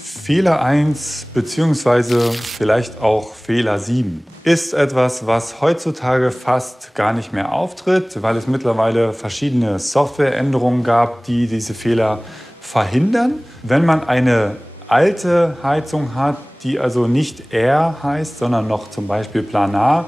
Fehler 1 bzw. vielleicht auch Fehler 7 ist etwas, was heutzutage fast gar nicht mehr auftritt, weil es mittlerweile verschiedene Softwareänderungen gab, die diese Fehler verhindern. Wenn man eine alte Heizung hat, die also nicht Air heißt, sondern noch zum Beispiel Planar,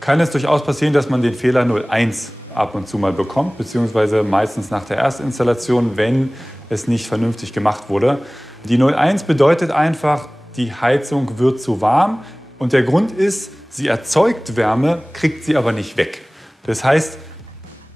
kann es durchaus passieren, dass man den Fehler 01 ab und zu mal bekommt, beziehungsweise meistens nach der Erstinstallation, wenn es nicht vernünftig gemacht wurde. Die 01 bedeutet einfach, die Heizung wird zu warm und der Grund ist, sie erzeugt Wärme, kriegt sie aber nicht weg. Das heißt,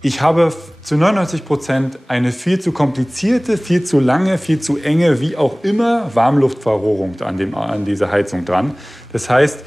ich habe zu 99 Prozent eine viel zu komplizierte, viel zu lange, viel zu enge, wie auch immer, Warmluftverrohrung an, dem, an dieser Heizung dran. Das heißt,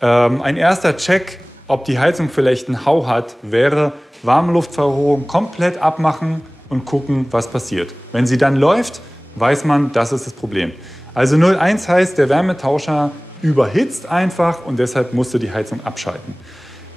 ähm, ein erster Check, ob die Heizung vielleicht einen Hau hat, wäre Warmluftverrohrung komplett abmachen und gucken, was passiert. Wenn sie dann läuft, weiß man, das ist das Problem. Also 01 heißt, der Wärmetauscher überhitzt einfach und deshalb musste die Heizung abschalten.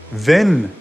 Wenn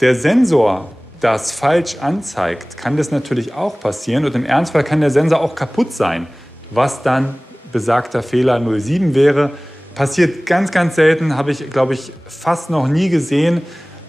der Sensor das falsch anzeigt, kann das natürlich auch passieren und im Ernstfall kann der Sensor auch kaputt sein, was dann besagter Fehler 07 wäre. Passiert ganz, ganz selten, habe ich, glaube ich, fast noch nie gesehen.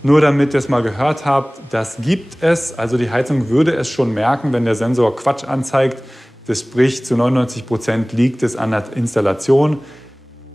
Nur damit ihr es mal gehört habt, das gibt es. Also die Heizung würde es schon merken, wenn der Sensor Quatsch anzeigt. Das spricht zu 99 Prozent liegt es an der Installation.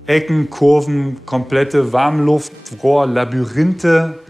Ecken, Kurven, komplette Warmluftrohr, Labyrinthe.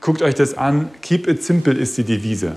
Guckt euch das an. Keep it simple ist die Devise.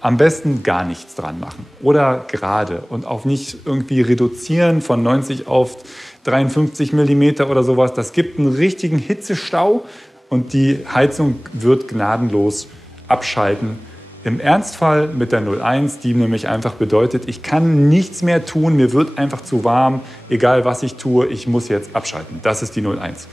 Am besten gar nichts dran machen oder gerade und auch nicht irgendwie reduzieren von 90 auf 53 mm oder sowas. Das gibt einen richtigen Hitzestau und die Heizung wird gnadenlos abschalten. Im Ernstfall mit der 01, die nämlich einfach bedeutet, ich kann nichts mehr tun, mir wird einfach zu warm, egal was ich tue, ich muss jetzt abschalten. Das ist die 01.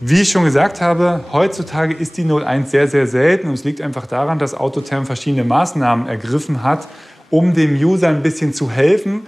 Wie ich schon gesagt habe, heutzutage ist die 01 sehr, sehr selten und es liegt einfach daran, dass Autotherm verschiedene Maßnahmen ergriffen hat, um dem User ein bisschen zu helfen,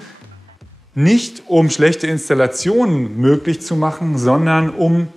nicht um schlechte Installationen möglich zu machen, sondern um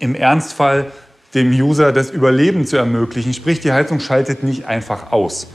im Ernstfall dem User das Überleben zu ermöglichen. Sprich, die Heizung schaltet nicht einfach aus.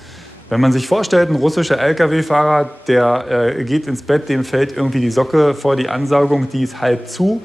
Wenn man sich vorstellt, ein russischer Lkw-Fahrer, der äh, geht ins Bett, dem fällt irgendwie die Socke vor die Ansaugung, die ist halb zu.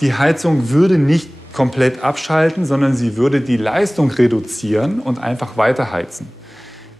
Die Heizung würde nicht komplett abschalten, sondern sie würde die Leistung reduzieren und einfach weiter heizen.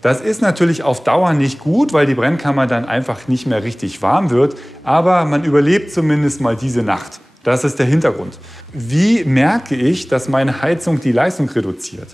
Das ist natürlich auf Dauer nicht gut, weil die Brennkammer dann einfach nicht mehr richtig warm wird, aber man überlebt zumindest mal diese Nacht. Das ist der Hintergrund. Wie merke ich, dass meine Heizung die Leistung reduziert?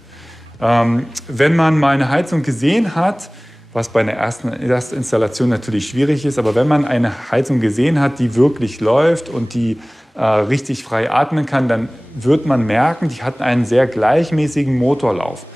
Ähm, wenn man meine Heizung gesehen hat, was bei einer ersten Installation natürlich schwierig ist, aber wenn man eine Heizung gesehen hat, die wirklich läuft und die äh, richtig frei atmen kann, dann wird man merken, die hat einen sehr gleichmäßigen Motorlauf.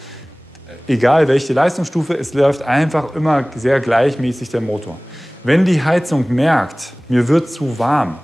Egal welche Leistungsstufe, es läuft einfach immer sehr gleichmäßig der Motor. Wenn die Heizung merkt, mir wird zu warm,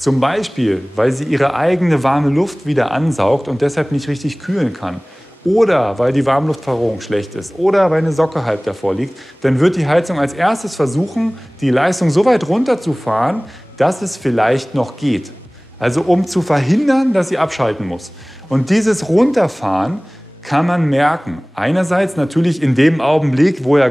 zum Beispiel, weil sie ihre eigene warme Luft wieder ansaugt und deshalb nicht richtig kühlen kann. Oder weil die Warmluftverrohrung schlecht ist. Oder weil eine Socke halb davor liegt. Dann wird die Heizung als erstes versuchen, die Leistung so weit runterzufahren, dass es vielleicht noch geht. Also um zu verhindern, dass sie abschalten muss. Und dieses Runterfahren kann man merken. Einerseits natürlich in dem Augenblick, wo er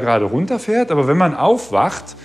gerade runterfährt, aber wenn man aufwacht,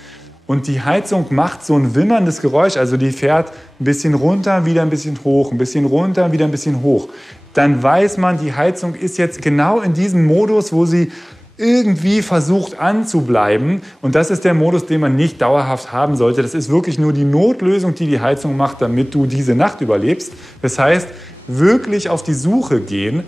und die Heizung macht so ein wimmerndes Geräusch, also die fährt ein bisschen runter, wieder ein bisschen hoch, ein bisschen runter, wieder ein bisschen hoch. Dann weiß man, die Heizung ist jetzt genau in diesem Modus, wo sie irgendwie versucht anzubleiben. Und das ist der Modus, den man nicht dauerhaft haben sollte. Das ist wirklich nur die Notlösung, die die Heizung macht, damit du diese Nacht überlebst. Das heißt, wirklich auf die Suche gehen,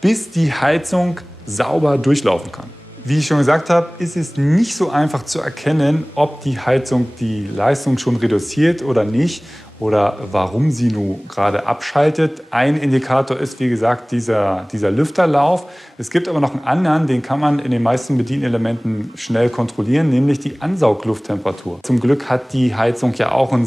bis die Heizung sauber durchlaufen kann. Wie ich schon gesagt habe, ist es nicht so einfach zu erkennen, ob die Heizung die Leistung schon reduziert oder nicht oder warum sie nun gerade abschaltet. Ein Indikator ist, wie gesagt, dieser, dieser Lüfterlauf. Es gibt aber noch einen anderen, den kann man in den meisten Bedienelementen schnell kontrollieren, nämlich die Ansaugluft-Temperatur. Zum Glück hat die Heizung ja auch einen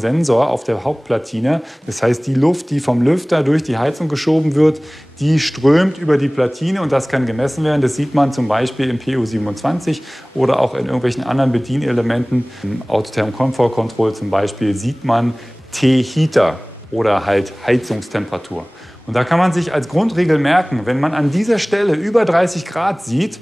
Sensor auf der Hauptplatine. Das heißt, die Luft, die vom Lüfter durch die Heizung geschoben wird, die strömt über die Platine und das kann gemessen werden. Das sieht man zum Beispiel im PU27 oder auch in irgendwelchen anderen Bedienelementen. Im Autotherm Comfort Control zum Beispiel sieht man T-Heater oder halt Heizungstemperatur. Und da kann man sich als Grundregel merken, wenn man an dieser Stelle über 30 Grad sieht,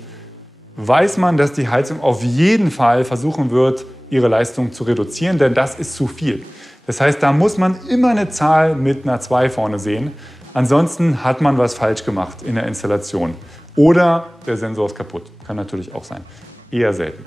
weiß man, dass die Heizung auf jeden Fall versuchen wird, ihre Leistung zu reduzieren, denn das ist zu viel. Das heißt, da muss man immer eine Zahl mit einer 2 vorne sehen. Ansonsten hat man was falsch gemacht in der Installation. Oder der Sensor ist kaputt. Kann natürlich auch sein. Eher selten.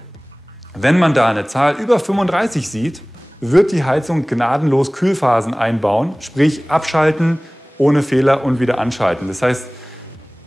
Wenn man da eine Zahl über 35 sieht, wird die Heizung gnadenlos Kühlphasen einbauen, sprich abschalten ohne Fehler und wieder anschalten. Das heißt,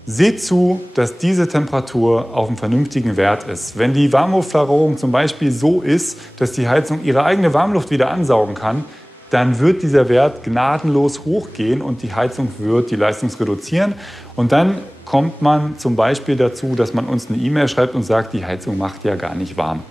seht zu, dass diese Temperatur auf einem vernünftigen Wert ist. Wenn die Warmluftflagerung zum Beispiel so ist, dass die Heizung ihre eigene Warmluft wieder ansaugen kann, dann wird dieser Wert gnadenlos hochgehen und die Heizung wird die Leistung reduzieren. Und dann kommt man zum Beispiel dazu, dass man uns eine E-Mail schreibt und sagt, die Heizung macht ja gar nicht warm.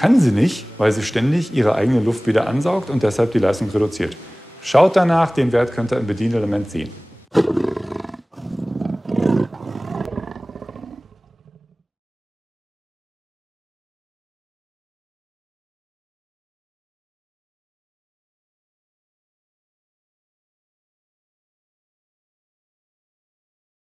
Kann sie nicht, weil sie ständig ihre eigene Luft wieder ansaugt und deshalb die Leistung reduziert. Schaut danach, den Wert könnt ihr im Bedienelement sehen.